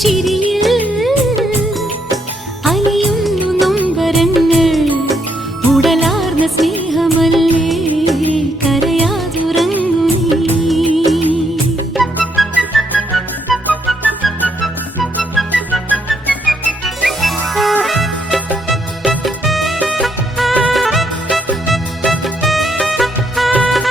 chiri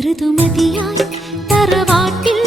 ഋതുമതിയായി തറവാട്ടിൽ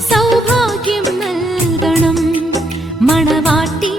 സൗഭാഗ്യം നൽകണം. മണവാട്ടി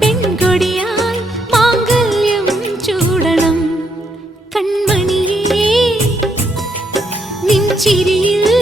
പെൺകൊടിയായി മാംഗല്യം ചൂടണം. കൺമണിയേ നിൻചിരിയിൽ അലിയുന്നു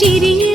ചിരിയ